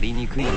りにくいね。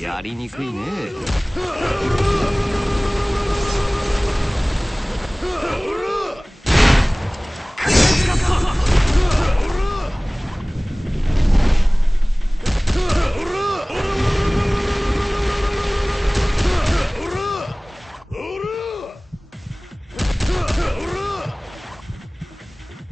やりにくいね。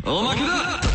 おまけだ